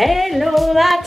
Hello la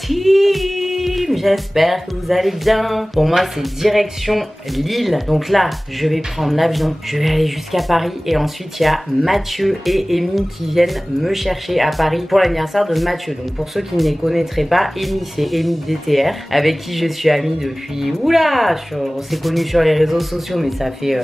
J'espère que vous allez bien. Pour moi, c'est direction Lille. Donc là, je vais prendre l'avion. Je vais aller jusqu'à Paris. Et ensuite, il y a Mathieu et Amy qui viennent me chercher à Paris pour l'anniversaire de Mathieu. Donc pour ceux qui ne les connaîtraient pas, Amy, c'est Amy DTR, avec qui je suis amie depuis... Oula On s'est connus sur les réseaux sociaux, mais ça fait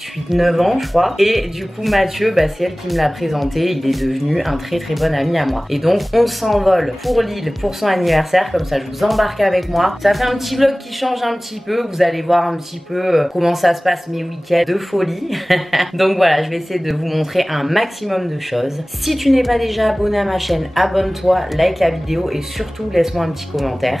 8-9 euh, ans, je crois. Et du coup, Mathieu, bah, c'est elle qui me l'a présenté. Il est devenu un très très bon ami à moi. Et donc, on s'envole pour Lille pour son anniversaire. Comme ça, je vous embarque avec moi. Ça fait un petit vlog qui change un petit peu. Vous allez voir un petit peu euh, comment ça se passe mes week-ends de folie. Donc voilà, je vais essayer de vous montrer un maximum de choses. Si tu n'es pas déjà abonné à ma chaîne, abonne-toi, like la vidéo et surtout laisse-moi un petit commentaire.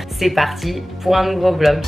C'est parti pour un nouveau vlog.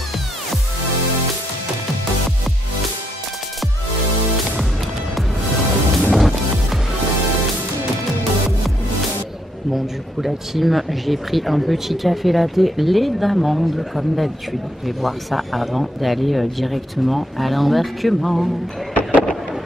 Bon du coup la team, j'ai pris un petit café latte lait d'amande comme d'habitude. Je vais ça avant d'aller euh, directement à l'embarquement.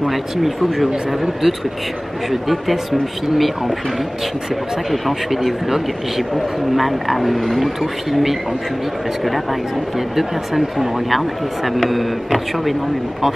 Bon la team, il faut que je vous avoue deux trucs. Je déteste me filmer en public. C'est pour ça que quand je fais des vlogs, j'ai beaucoup de mal à me m'auto-filmer en public. Parce que là par exemple, il y a deux personnes qui me regardent et ça me perturbe énormément.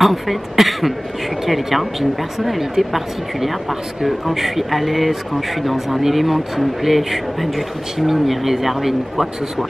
En fait, je suis quelqu'un, j'ai une personnalité particulière parce que quand je suis à l'aise, quand je suis dans un élément qui me plaît, je suis pas du tout timide ni réservée ni quoi que ce soit.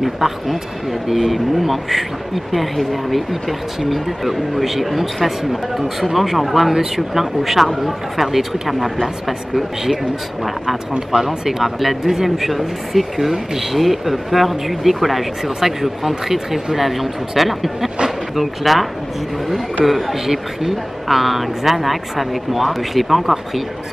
Mais par contre, il y a des moments où je suis hyper réservée, hyper timide, euh, où j'ai honte facilement. Donc souvent, j'envoie monsieur plein au charbon pour faire des trucs à ma place parce que j'ai honte. Voilà, à 33 ans, c'est grave. La deuxième chose, c'est que j'ai euh, peur du décollage. C'est pour ça que je prends très très peu l'avion toute seule. Donc là, dites-vous que j'ai pris un Xanax avec moi. Je ne l'ai pas encore pris parce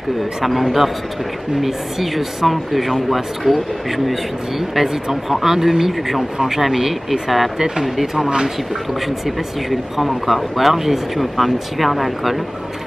que ça m'endort ce truc. Mais si je sens que j'angoisse trop, je me suis dit, vas-y, t'en prends un demi vu que j'en prends jamais et ça va peut-être me détendre un petit peu. Donc je ne sais pas si je vais le prendre encore. Ou alors j'hésite, je me prends un petit verre d'alcool.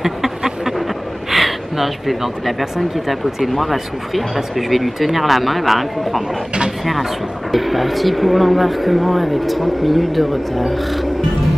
Non, je plaisante. La personne qui est à côté de moi va souffrir parce que je vais lui tenir la main, elle va rien comprendre. Affaire à suivre. C'est parti pour l'embarquement avec 30 minutes de retard.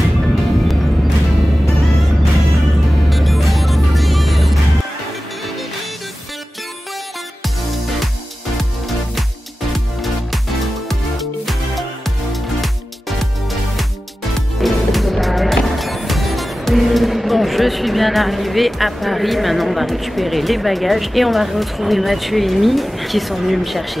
Bien arrivée à Paris. Maintenant, on va récupérer les bagages et on va retrouver Mathieu et Amy qui sont venus me chercher.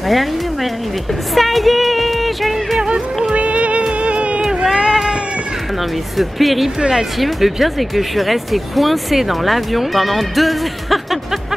On va y arriver, on va y arriver. Ça y est, je les ai retrouvés Ouais Non mais ce périple la team, le pire c'est que je suis restée coincée dans l'avion pendant deux heures.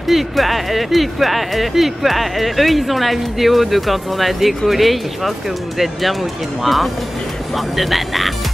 Eux ils ont la vidéo de quand on a décollé. Je pense que vous vous êtes bien moqués de moi. Hein. Bande de bâtards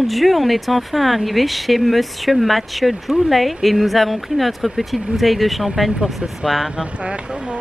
mon dieu, on est enfin arrivé chez Monsieur Mathieu Droulet et nous avons pris notre petite bouteille de champagne pour ce soir.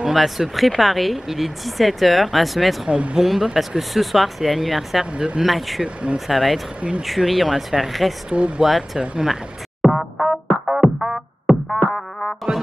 On va se préparer, il est 17h, on va se mettre en bombe parce que ce soir c'est l'anniversaire de Mathieu. Donc ça va être une tuerie, on va se faire resto, boîte, on a hâte.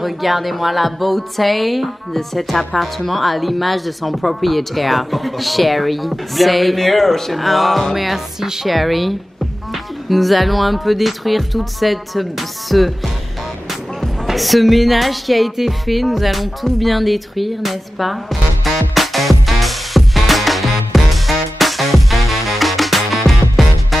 Regardez-moi la beauté de cet appartement à l'image de son propriétaire, Sherry. Bienvenue chez moi. Oh, merci, Sherry. Nous allons un peu détruire toute cette ce, ce ménage qui a été fait. Nous allons tout bien détruire, n'est-ce pas?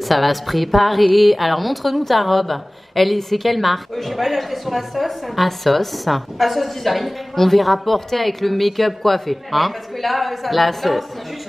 Ça va se préparer. Alors montre-nous ta robe. Elle est, c'est quelle marque euh, Je sais pas, j'ai acheté sur Asos. Asos. Asos Design. On verra porter avec le make-up coiffé. Hein Parce que là, ça Là,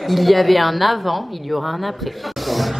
il y avait un avant, il y aura un après.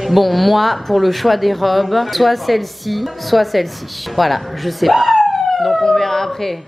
Bon, moi, pour le choix des robes, soit celle-ci, soit celle-ci. Voilà, je sais pas. Donc on verra après.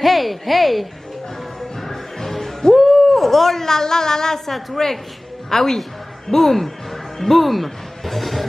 Hey, hey Ouh Oh là là là là, ça wreck Ah oui, boum, boum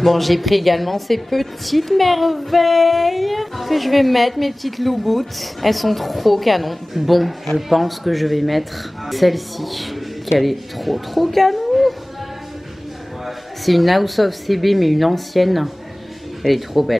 Bon, j'ai pris également ces petites merveilles que je vais mettre, mes petites louboutes. Elles sont trop canon. Bon, je pense que je vais mettre celle-ci, qu'elle est trop trop canon. C'est une House of CB, mais une ancienne. Elle est trop belle.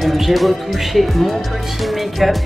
Bon, j'ai retouché mon petit make-up.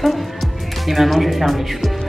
Et maintenant, je vais faire mes cheveux.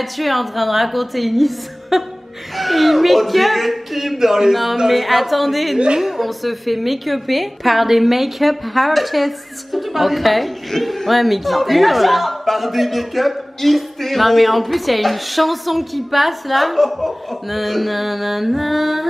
Mathieu est en train de raconter une histoire. Il make-up. dans les. Non dans mais les- attendez, nous on se fait make-upper par des make-up artists. Ok. Ouais mais qui hurlent. Par des make-up hystéros. Non mais en plus il y a une chanson qui passe là. Nanana.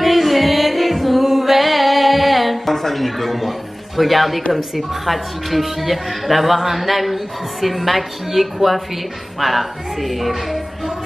Les yeux ouverts. 25 minutes au moins. Regardez comme c'est pratique les filles d'avoir un ami qui sait maquiller, coiffer. Voilà,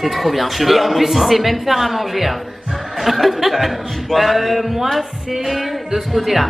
c'est trop bien. Tu Et en plus il sait même faire à manger. hein. À Euh, moi c'est de ce côté-là.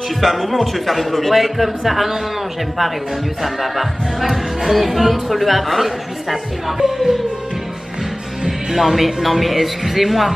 Tu fais un mouvement ou tu veux faire une remise Ouais, comme ça. Ah non, non, non, j'aime pas Réo. Mieux, ça me va pas. On vous montre le après, Hein juste après. Non, mais, non, mais excusez-moi.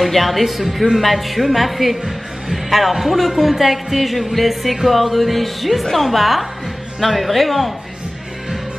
Regardez ce que Mathieu m'a fait. Alors, pour le contacter, je vous laisse ses coordonnées juste en bas. Non, mais vraiment.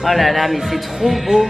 Oh là là, mais c'est trop beau.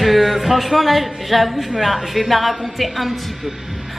Je, franchement, là, j'avoue, je, me la- je vais me la raconter un petit peu.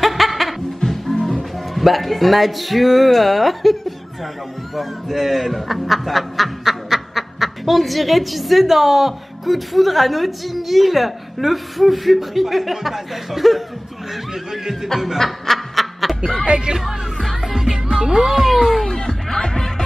bah, Mathieu. euh, mon bordel. On dirait, tu sais, dans Coup de foudre à Notting Hill, le fou furieux.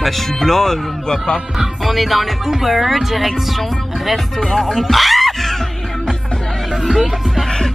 Bah, je suis blanc, je ne vois pas. On est dans le Uber, direction restaurant.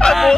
Ah,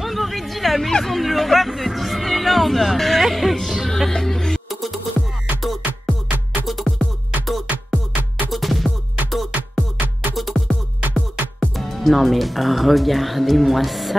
On aurait dit la maison de l'horreur de Disneyland. Non mais regardez-moi ça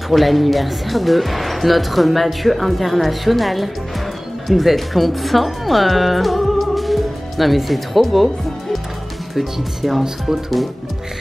pour l'anniversaire de notre Mathieu international. Vous êtes contents euh Non mais c'est trop beau. Petite séance photo.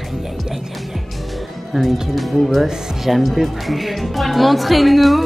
Aïe aïe aïe aïe aïe. Non mais quel beau gosse. J'en peux plus. Montrez-nous.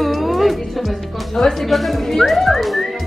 Ah ouais, c'est quoi comme cuir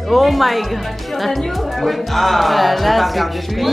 Oh my god. Ah, là j'ai là, pas ce regardé, je cuir.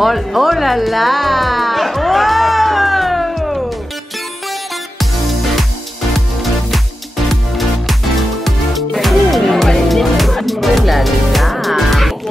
Oh, oh là là. Oh Oh là là.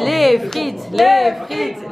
Les frites, les frites.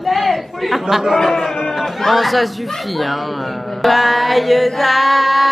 Bon, ça suffit, hein. Joyeux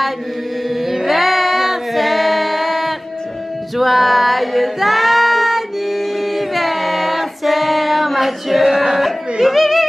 anniversaire. Joyeux anniversaire, Mathieu.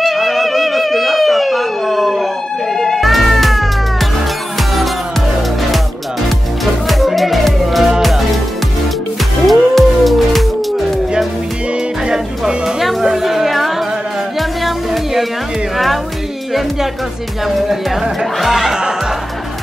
Mouillé, hein. mouillé, ouais. Ah oui, il aime bien quand c'est bien mouillé, hein.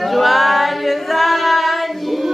Joyeux anniversaire.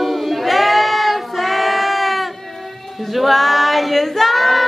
Joyeux anniversaire.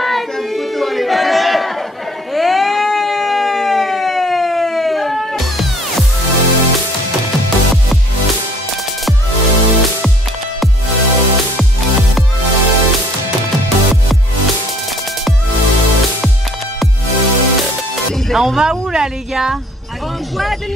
On va où là les gars On voit de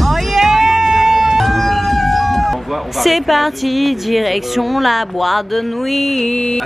Oh yeah. C'est parti, direction la boîte de nuit.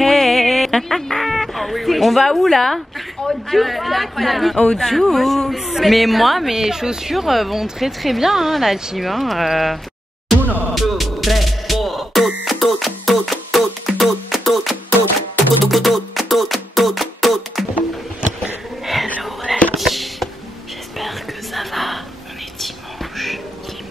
Hey. On va où là Au Jukes. Mais moi, mes chaussures euh, vont très très bien, hein, la team. hein,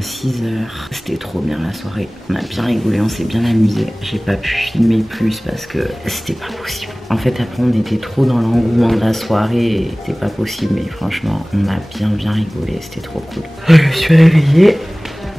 6 heures. C'était trop bien la soirée. On a bien rigolé, on s'est bien amusé. J'ai pas pu filmer plus parce que c'était pas possible. En fait, après, on était trop dans l'engouement de la soirée. C'était pas possible, mais franchement, on a bien, bien rigolé. C'était trop cool. Je suis réveillée.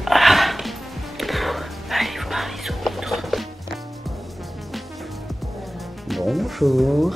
Ah, voir les autres. Bonjour.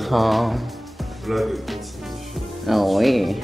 Ah oui.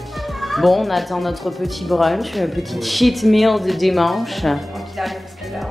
Bon, on attend notre petit brunch, euh, petit cheat meal de dimanche.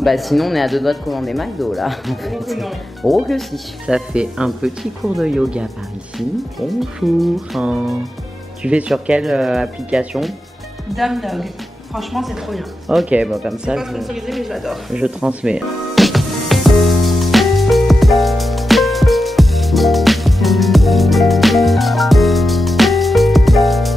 Bah sinon on est à deux doigts de commander McDo là. en fait. Oh que si. Ça fait un petit cours de yoga par ici. Bonjour. Ah. Tu fais sur quelle euh, application? Dame Dog. Franchement, c'est trop bien. Ok, bon comme ça Pas je, sponsorisé, mais je l'adore. je transmets.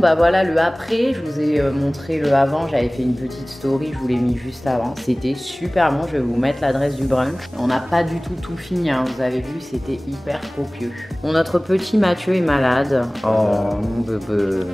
Bah voilà le après, je vous ai euh, montré le avant, j'avais fait une petite story, je vous l'ai mis juste avant. C'était super bon, je vais vous mettre l'adresse du brunch. On n'a pas du tout tout fini, hein. vous avez vu, c'était hyper copieux. Bon, notre petit Mathieu est malade. Oh mon bébé.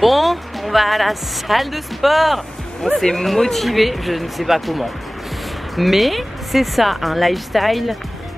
Bon, on va à la salle de sport. On s'est motivé, je ne sais pas comment. Mais c'est ça, un lifestyle,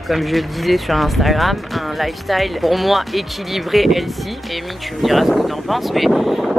comme je le disais sur Instagram, un lifestyle pour moi équilibré, healthy. Amy, tu me diras ce que tu en penses, mais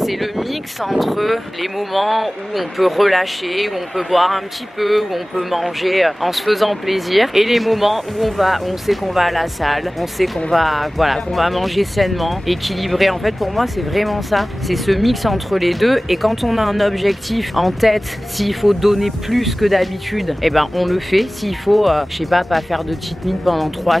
c'est le mix entre les moments où on peut relâcher, où on peut boire un petit peu, où on peut manger en se faisant plaisir, et les moments où on va, on sait qu'on va à la salle, on sait qu'on va, voilà, qu'on va manger sainement, équilibré. En fait, pour moi, c'est vraiment ça. C'est ce mix entre les deux. Et quand on a un objectif en tête, s'il faut donner plus que d'habitude, eh ben on le fait. S'il faut, euh, je sais pas, pas faire de cheat meal pendant trois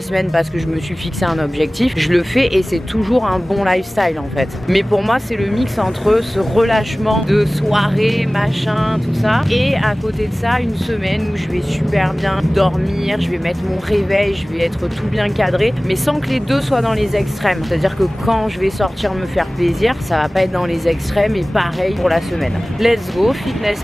semaines parce que je me suis fixé un objectif, je le fais et c'est toujours un bon lifestyle en fait. Mais pour moi, c'est le mix entre ce relâchement de soirée, machin, tout ça, et à côté de ça, une semaine où je vais super bien dormir, je vais mettre mon réveil, je vais être tout bien cadré, mais sans que les deux soient dans les extrêmes. C'est-à-dire que quand je vais sortir me faire plaisir, ça va pas être dans les extrêmes et pareil pour la semaine. Let's go, fitness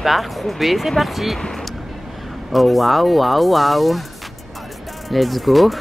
park, Roubaix, c'est parti. Oh waouh, waouh, waouh. Let's go.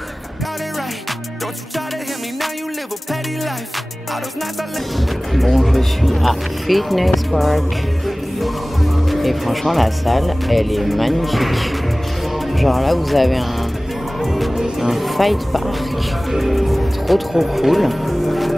Bon, je suis à Fitness Park. Et franchement, la salle, elle est magnifique. Genre là, vous avez un, un fight park. Trop, trop cool.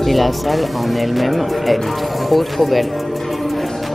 Et la salle en elle-même, elle est trop, trop belle.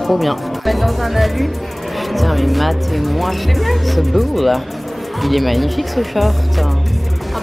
Trop bien. Mettre dans un alu? Putain, mais Matt et moi, ce beau là. Il est magnifique ce short. Ah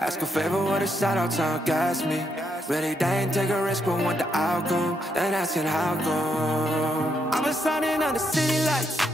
ask a favor, what a shout out to gas me. Really, they ain't take a risk, but want the outcome. Then asking how go. I've been signing on the city lights.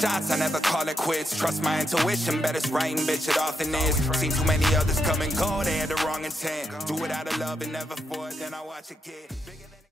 shots, I never call it quits. Trust my intuition, bet it's right and bitch it often is. Seen too many others come and go, they had the wrong intent. Do it out of love and never for it, then I watch it get